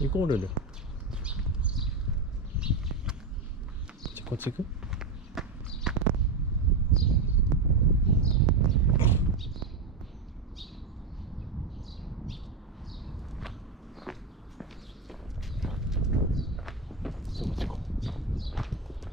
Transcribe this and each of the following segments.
行こうルルじゃこっち行く？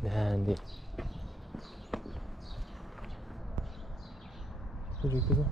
なんで？ルル行くぞ。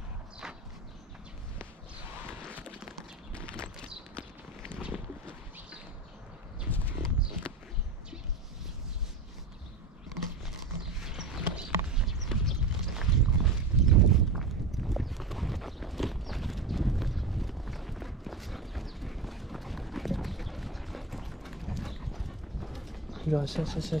行行行行